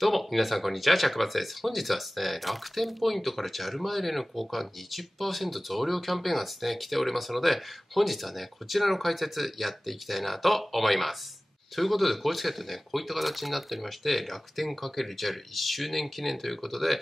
どうも、皆さんこんにちは、着松です。本日はですね、楽天ポイントから JAL マイルの交換20%増量キャンペーンがですね、来ておりますので、本日はね、こちらの解説やっていきたいなと思います。ということで、公式サイトね、こういった形になっておりまして、楽天 ×JAL1 周年記念ということで、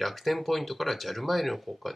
楽天ポイントから JAL マイルの交換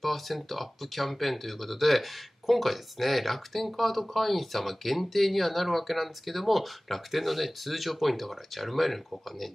20%アップキャンペーンということで、今回ですね、楽天カード会員様限定にはなるわけなんですけども、楽天のね、通常ポイントから JAL マイルの交換ね、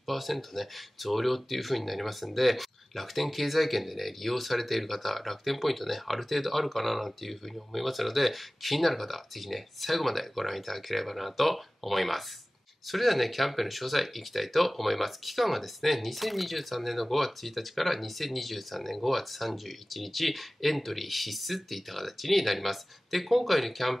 20%ね、増量っていう風になりますんで、楽天経済圏でね、利用されている方、楽天ポイントね、ある程度あるかななんていう風に思いますので、気になる方、ぜひね、最後までご覧いただければなと思います。それではね、キャンペーンの詳細いきたいと思います。期間はですね、2023年の5月1日から2023年5月31日、エントリー必須っていった形になります。で、今回のキャン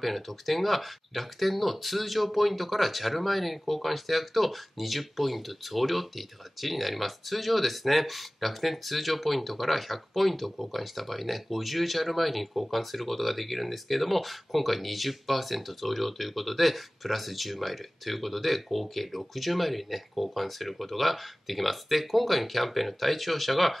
ペーンの特典が、楽天の通常ポイントから JAL マイルに交換していただくと、20ポイント増量っていった形になります。通常ですね、楽天通常ポイントから100ポイントを交換した場合ね、50 JAL マイルに交換することができるんですけれども、今回20%増量ということで、プラス10マイルということで、合計60マイルにね、交換することができます。で、今回のキャンペーンの対象者が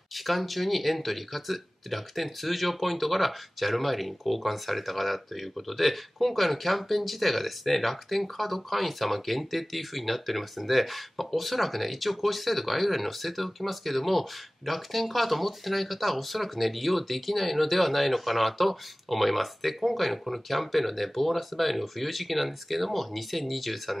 期間中にエントリーかつ楽天通常ポイントから JAL マイルに交換された方ということで、今回のキャンペーン自体がですね、楽天カード会員様限定っていう風になっておりますんで、まあ、おそらくね、一応公式サイト概要欄に載せておきますけども、楽天カード持ってない方はおそらくね、利用できないのではないのかなと思います。で、今回のこのキャンペーンのね、ボーナスマイルの冬時期なんですけども、2023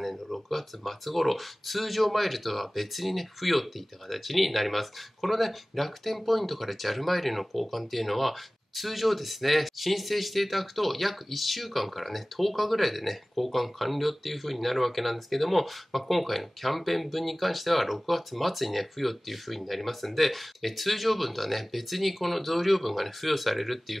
年の6月末頃、通常マイルとは別にね、付与っていった形になります。このね、楽天ポイントから JAL マイルの交換っていうのは、通常ですね、申請していただくと約1週間からね、10日ぐらいでね、交換完了っていう風になるわけなんですけども、まあ、今回のキャンペーン分に関しては6月末にね、付与っていう風になりますんで、え通常分とはね、別にこの増量分がね、付与されるっていう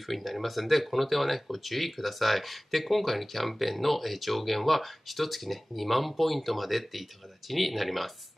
風になりますんで、この点はね、ご注意ください。で、今回のキャンペーンの上限は、1月ね、2万ポイントまでっていった形になります。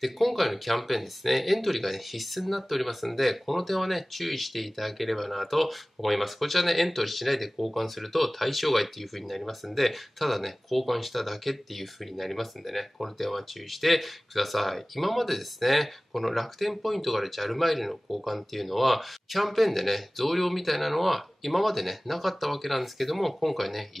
で、今回のキャンペーンですね、エントリーがね、必須になっておりますんで、この点はね、注意していただければなと思います。こちらね、エントリーしないで交換すると対象外っていう風になりますんで、ただね、交換しただけっていう風になりますんでね、この点は注意してください。今までですね、この楽天ポイントから JAL マイルの交換っていうのは、キャンペーンでね、増量みたいなのは今までね、なかったわけなんですけども、今回ね、1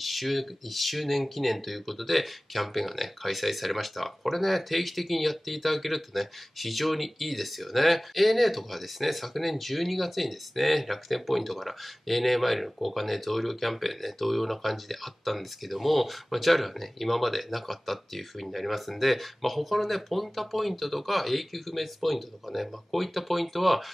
周、1周年記念ということで、キャンペーンがね、開催されました。これね、定期的にやっていただけるとね、非常にいいですよね。ANA とかはですね、昨年12月にですね、楽天ポイントから ANA マイルの交換ね、増量キャンペーンね、同様な感じであったんですけども、まあ、JAL はね、今までなかったっていう風になりますんで、まあ、他のね、ポンタポイントとか永久不滅ポイントとかね、まあ、こういったポイントは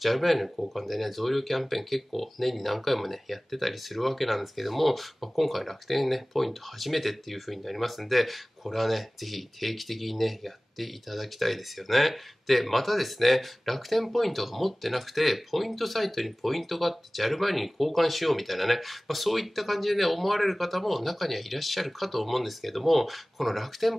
JAL マイルの交換でね、増量キャンペーン結構年に何回もね、やってたりするわけなんですけども、まあ、今回楽天ね、ポイント初めてっていう風になりますんで、これはね、ぜひ定期的にね、やってていただきたいですよね。で、またですね、楽天ポイントが持ってなくて、ポイントサイトにポイントがあって JAL マイルに交換しようみたいなね、まあ、そういった感じでね、思われる方も中にはいらっしゃるかと思うんですけども、この楽天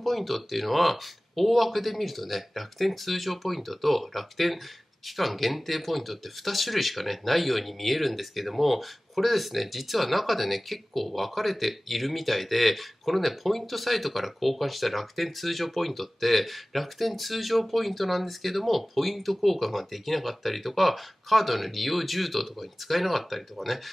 ポイントっていうのは、大枠で見るとね、楽天通常ポイントと楽天期間限定ポイントって2種類しかね、ないように見えるんですけども、これですね、実は中でね、結構分かれているみたいで、このね、ポイントサイトから交換した楽天通常ポイントって、楽天通常ポイントなんですけども、ポイント交換ができなかったりとか、カードの利用充当とかに使えなかったりとかね、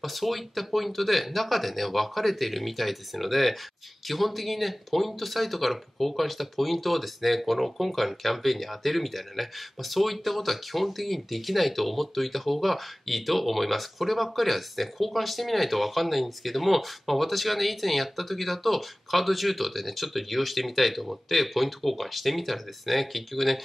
まあ、そういったポイントで中でね、分かれているみたいですので、基本的にね、ポイントサイトから交換したポイントをですね、この今回のキャンペーンに当てるみたいなね、まあ、そういったことは基本的にできないと思っておいた方がいいと思います。こればっかりはですね、交換してみないとわかんないんですけども、まあ、私がね、以前やった時だと、カード充当でね、ちょっと利用してみたいと思って、ポイント交換してみたらですね、結局ね、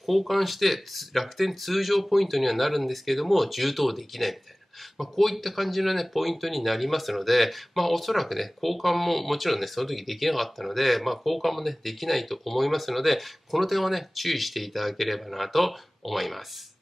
交換して楽天通常ポイントにはなるんですけども、充当できないみたいな。まあ、こういった感じのね、ポイントになりますので、まあ、おそらくね、交換ももちろんね、その時できなかったので、まあ、交換もね、できないと思いますので、この点はね、注意していただければなと思います。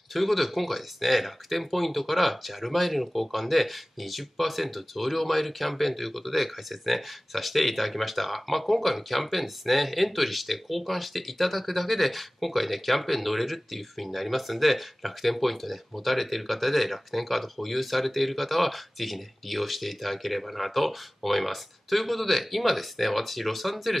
ということで今回ですね、楽天ポイントから JAL マイルの交換で20%増量マイルキャンペーンということで解説ね、させていただきました。まあ、今回のキャンペーンですね、エントリーして交換していただくだけで、今回ね、キャンペーン乗れるっていう風になりますんで、楽天ポイントね、持たれている方で楽天カード保有されている方は、ぜひね、利用していただければなと思います。ということで、今ですね、私、ロサンゼル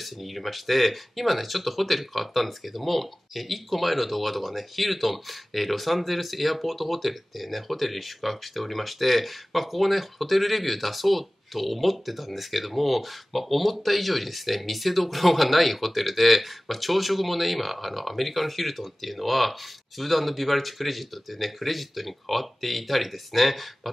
スにいまして、今ね、ちょっとホテル変わったんですけども、1個前の動画とかね、ヒルトン、ロサンンゼルスエアポートホテルっていうね、ホテルに宿泊しておりまして、まあ、ここね、ホテルレビュー出そうと思ってたんですけども、まあ、思った以上にですね、見せどころがないホテルで、まあ、朝食もね、今、あの、アメリカのヒルトンっていうのは、フードビバレッジクレジットっていうね、クレジットに変わっていたりですね、ま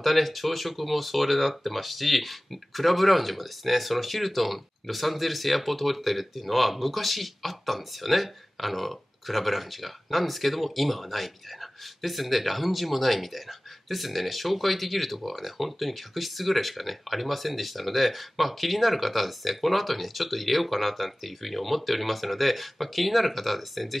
たね、朝食もそれなってますし、クラブラウンジもですね、そのヒルトン、ロサンゼルスエアポートホテルっていうのは昔あったんですよね。あの、クラブラウンジが。なんですけども、今はないみたいな。ですんで、ラウンジもないみたいな。ですんでね、紹介できるところはね、本当に客室ぐらいしかね、ありませんでしたので、まあ気になる方はですね、この後にね、ちょっと入れようかななんていうふうに思っておりますので、まあ、気になる方はですね、ぜ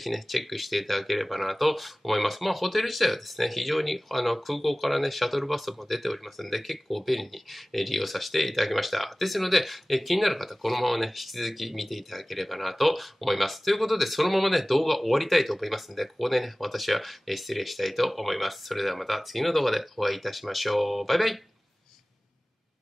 ひね、チェックしていただければなと思います。まあホテル自体はですね、非常にあの空港からね、シャトルバスも出ておりますので、結構便利に利用させていただきました。ですので、え気になる方、このままね、引き続き見ていただければなと思います。ということで、そのままね、動画終わりたいと思いますので、ここでね、私は失礼したいと思います。それではまた次の動画でお会いいたしましょう。バイバイ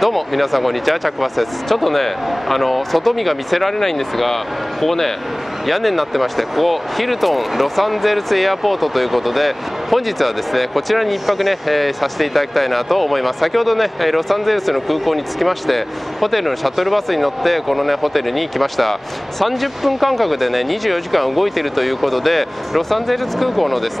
どうも皆さんこんにちは。チャックバスです。ちょっとねあの外見が見せられないんですがここね屋根になってましてここヒルトンロサンゼルスエアポートということで本日はですねこちらに1泊ね、えー、させていただきたいなと思います。先ほどねロサンゼルスの空港に着きましてホテルのシャトルバスに乗ってこのねホテルに来ました。30分間隔でね24時間動いているということでロサンゼルス空港のです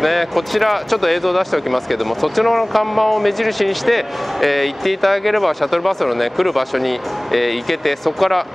ねこちらちょっと映像を出しておきますけどもそっちの看板を目印にして、えー、行っていただければシャトルバスバスのね来る場所に、えー、行けてそこから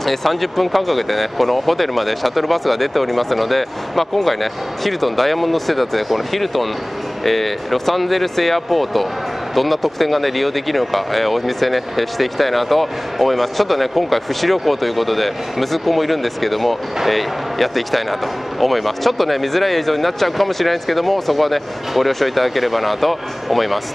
30分間隔でねこのホテルまでシャトルバスが出ておりますので、まあ、今回ねヒルトンダイヤモンドステータスでこのヒルトン、えー、ロサンゼルスエアポートどんな特典がね利用できるのか、えー、お見せねしていきたいなと思います。ちょっとね今回不死旅行ということで息子もいるんですけども、えー、やっていきたいなと思います。ちょっとね見づらい映像になっちゃうかもしれないですけどもそこはねご了承いただければなと思います。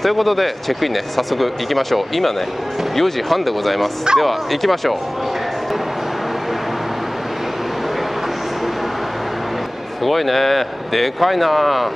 ということでチェックインね早速行きましょう。今ね4時半でございます。では行きましょう。すごいね。でかいな。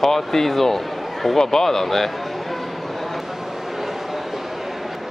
パーティーゾーン。ここはバーだね。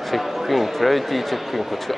チェックインプライオリティチェックインこっちか。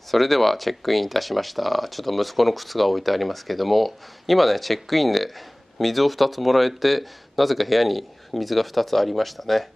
それではチェックインいたしました。ちょっと息子の靴が置いてありますけども今ねチェックインで水を2つもらえてなぜか部屋に水が2つありましたね。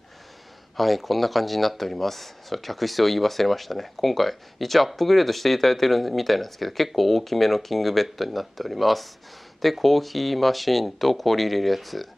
はいこんな感じになっております。そ客室を言い忘れましたね。今回一応アップグレードしていただいてるみたいなんですけど結構大きめのキングベッドになっております。でコーヒーマシンと氷入れるやつ。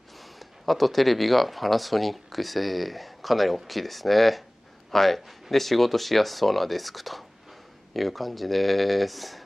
あとテレビがパナソニック製。かなり大きいですね。はい。で仕事しやすそうなデスクという感じです。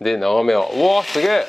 で眺めはうわすげえ。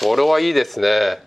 これはいいですね。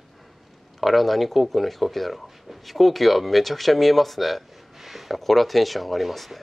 あれは何航空の飛行機だろう。飛行機がめちゃくちゃ見えますね。これはテンション上がりますね。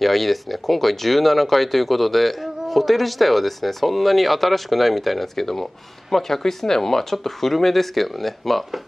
いやいいですね。今回17階ということでホテル自体はですねそんなに新しくないみたいなんですけどもまあ客室内もまあちょっと古めですけどもねまあ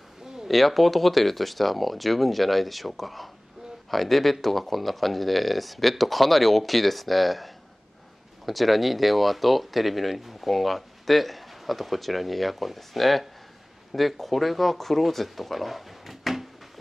エアポートホテルとしてはもう十分じゃないでしょうか。はいでベッドがこんな感じです。ベッドかなり大きいですね。こちらに電話とテレビのリモコンがあってあとこちらにエアコンですね。でこれがクローゼットかな。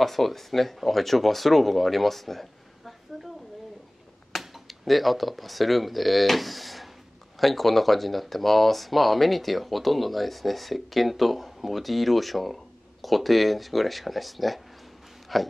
あそうですね。あ一応バスローブがありますね。であとはバスルームですはいこんな感じになってます。まあアメニティはほとんどないですね。石鹸とボディローション固定ぐらいしかないですね。はい。っ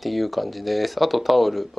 ていう感じです。あとタオル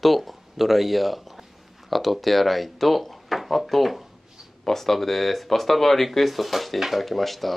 とドライヤー。あと手洗いとあとバスタブです。バスタブはリクエストさせていただきました。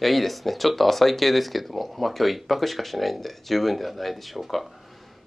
いやいいですね。ちょっと浅い系ですけども。まあ今日1泊しかしないんで十分ではないでしょうか。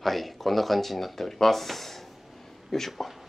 はいこんな感じになっております。よいしょ。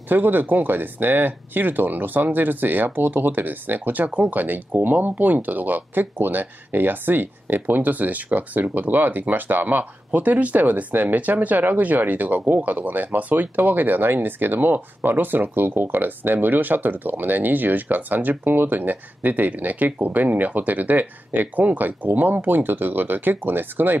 ということで今回ですね、ヒルトンロサンゼルスエアポートホテルですね。こちら今回ね、5万ポイントとか結構ね、安いえポイント数で宿泊することができました。まあ、ホテル自体はですね、めちゃめちゃラグジュアリーとか豪華とかね、まあそういったわけではないんですけども、まあロスの空港からですね、無料シャトルとかもね、24時間30分ごとにね、出ているね、結構便利なホテルで、え、今回5万ポイントということで、結構ね、少ない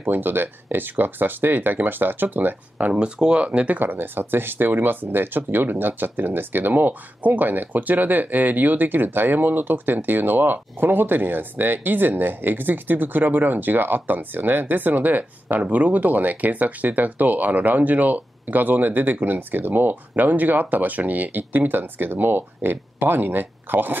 ポイントで、え、宿泊させていただきました。ちょっとね、あの、息子が寝てからね、撮影しておりますんで、ちょっと夜になっちゃってるんですけども、今回ね、こちらで、え、利用できるダイヤモンド特典っていうのは、このホテルにはですね、以前ね、エグゼクティブクラブラウンジがあったんですよね。ですので、あの、ブログとかね、検索していただくと、あの、ラウンジの画像ね、出てくるんですけども、ラウンジがあった場所に行ってみたんですけども、えバーにね、変わっ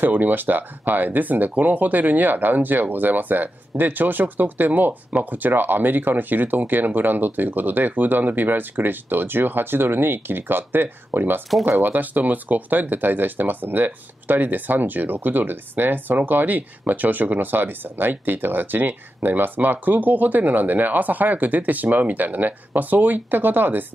ておりました。はい。ですんで、このホテルにはラウンジはございません。で、朝食特典も、まあ、こちらアメリカのヒルトン系のブランドということで、フードビバレッジクレジット18ドルに切り替わっております。今回私と息子2人で滞在してますんで、2人で36ドルですね。その代わり、まあ、朝食のサービスはないっていった形になります。まあ、空港ホテルなんでね、朝早く出てしまうみたいなね、まあ、そういった方はです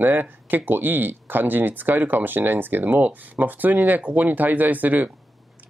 ね、結構いい感じに使えるかもしれないんですけども、まあ、普通にね、ここに滞在する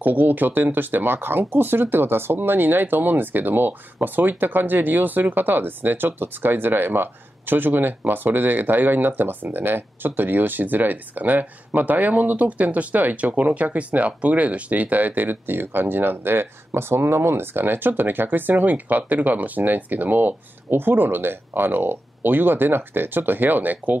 ここを拠点として、まあ観光するってことはそんなにいないと思うんですけども、まあそういった感じで利用する方はですね、ちょっと使いづらい。まあ朝食ね、まあそれで代替になってますんでね、ちょっと利用しづらいですかね。まあダイヤモンド特典としては一応この客室ね、アップグレードしていただいてるっていう感じなんで、まあそんなもんですかね。ちょっとね、客室の雰囲気変わってるかもしれないんですけども、お風呂のね、あの、お湯が出なくて、ちょっと部屋をね、交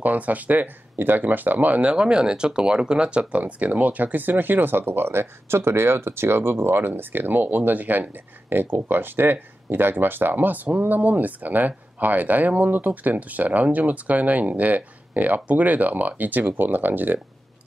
換させていただきました。まあ、眺めはね、ちょっと悪くなっちゃったんですけども、客室の広さとかはね、ちょっとレイアウト違う部分はあるんですけども、同じ部屋にね、え交換していただきました。まあ、そんなもんですかね。はい。ダイヤモンド特典としてはラウンジも使えないんで、えアップグレードはまあ、一部こんな感じで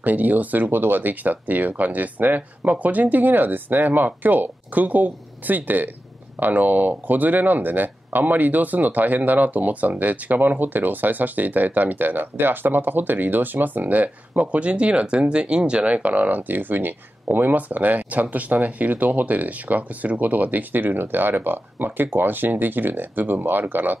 利用することができたっていう感じですね。まあ、個人的にはですね、まあ、今日空港着いて、あの、子連れなんでね、あんまり移動するの大変だなと思ってたんで、近場のホテルを再させていただいたみたいな。で、明日またホテル移動しますんで、まあ個人的には全然いいんじゃないかななんていうふうに思いますかね。ちゃんとしたね、ヒルトンホテルで宿泊することができているのであれば、まあ結構安心できるね、部分もあるかなっ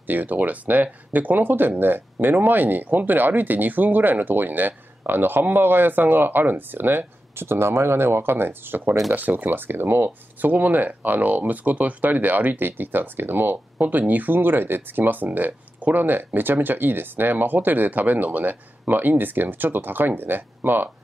ていうところですね。で、このホテルね、目の前に、本当に歩いて2分ぐらいのところにね、あの、ハンバーガー屋さんがあるんですよね。ちょっと名前がね、わかんないんで、ちょっとこれに出しておきますけども、そこもね、あの、息子と2人で歩いて行ってきたんですけども、本当に2分ぐらいで着きますんで、これはね、めちゃめちゃいいですね。まあ、ホテルで食べるのもね、まあいいんですけども、ちょっと高いんでね、まあ、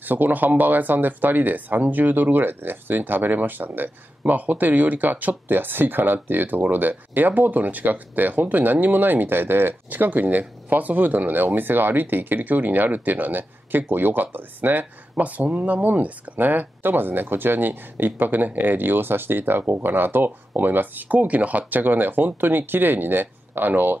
そこのハンバーガー屋さんで2人で30ドルぐらいでね、普通に食べれましたんで、まあホテルよりかちょっと安いかなっていうところで、エアポートの近くって本当に何にもないみたいで、近くにね、ファーストフードのね、お店が歩いて行ける距離にあるっていうのはね、結構良かったですね。まあそんなもんですかね。ひとまずね、こちらに一泊ね、え、利用させていただこうかなと思います。飛行機の発着はね、本当に綺麗にね、あの、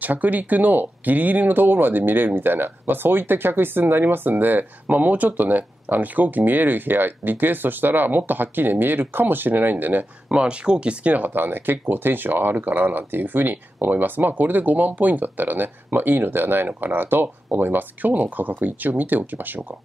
着陸のギリギリのところまで見れるみたいな、まあそういった客室になりますんで、まあもうちょっとね、あの飛行機見える部屋リクエストしたらもっとはっきり、ね、見えるかもしれないんでね、まあ飛行機好きな方はね、結構テンション上がるかななんていうふうに思います。まあこれで5万ポイントだったらね、まあいいのではないのかなと思います。今日の価格一応見ておきましょうか。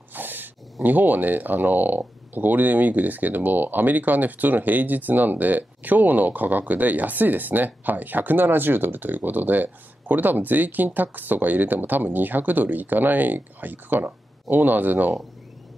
日本はね、あの、ゴールデンウィークですけれども、アメリカはね、普通の平日なんで、今日の価格で安いですね。はい、170ドルということで、これ多分税金タックスとか入れても多分200ドルいかない、あ、いくかな。オーナーズの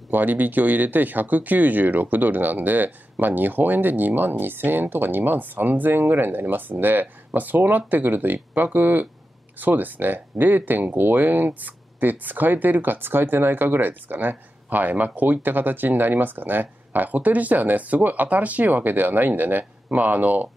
割引を入れて196ドルなんで、まあ日本円で2万2000円とか2万3000円ぐらいになりますんで、まあそうなってくると一泊、そうですね、0.5円で使えてるか使えてないかぐらいですかね。はい。まあこういった形になりますかね。はい。ホテル自体はね、すごい新しいわけではないんでね、まああの、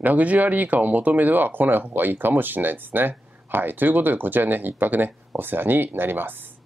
ラグジュアリー感を求めては来ない方がいいかもしれないですね。はい。ということで、こちらね、一泊ね、お世話になります。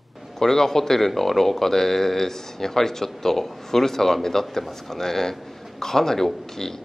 これがホテルの廊下ですやはりちょっと古さが目立ってますかねかなり大きい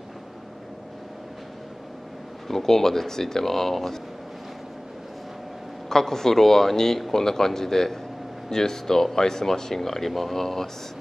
向こうまでついてます各フロアにこんな感じでジュースとアイスマシンがあります。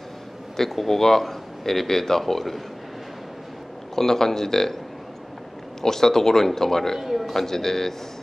でここがエレベーターホール。こんな感じで押したところに止まる感じです。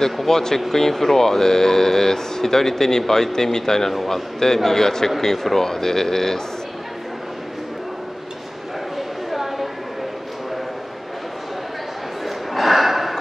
でここはチェックインフロアです。左手に売店みたいなのがあって右がチェックインフロアです。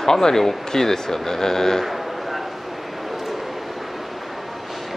かなり大きいですよね。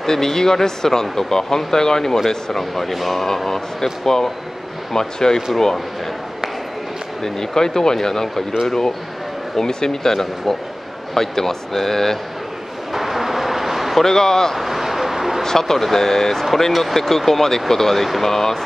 で右がレストランとか反対側にもレストランがあります。でここは待合フロアみたいな。で2階とかにはなんかいろいろお店みたいなのも入ってますね。これがシャトルです。これに乗って空港まで行くことができます。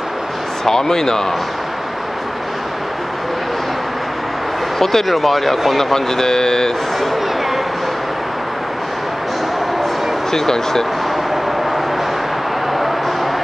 寒いな。ホテルの周りはこんな感じです。静かにして。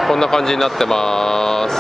こんな感じになってます。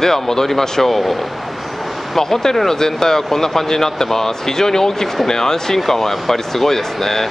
では戻りましょう。まあ、ホテルの全体はこんな感じになってます。非常に大きくてね安心感はやっぱりすごいですね。